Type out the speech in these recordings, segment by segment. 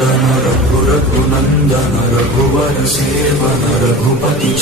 नन्दन रघु रघुनन्दन रघुवर सेवन रघुपति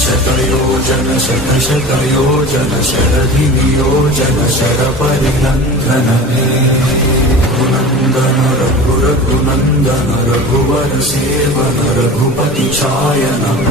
शतयो जन शतशतयोजन शरधिनियोजन शरपरिनन्दनमेनन्दन रघुरकुनन्दन रघुवर सेवन रघुपति रघुपतिछायनम्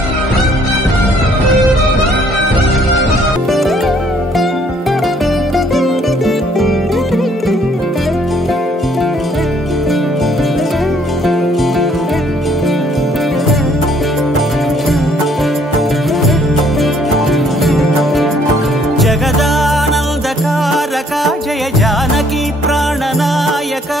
का जय जानकी प्राणनायका।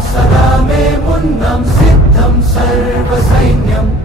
సదా సిద్ధం సర్వసైన్యం.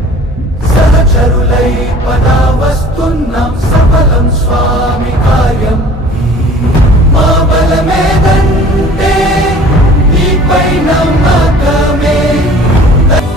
సహచరులై పదా వస్తున్నాం సఫలం స్వామి కార్యం. మా బలమేదంటే నీపై నమ్మకమే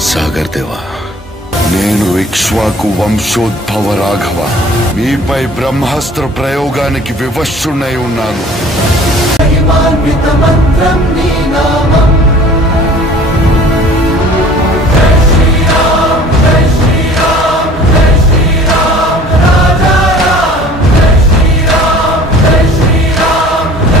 సాగర్ దేవా నేను ఇక్ష్వాకు వంశోద్భవ రాఘవ. మీపై బ్రహ్మాస్త్ర ప్రయోగానికి వివశ్చునై ఉన్నాను. మంత్రం నీ నామం.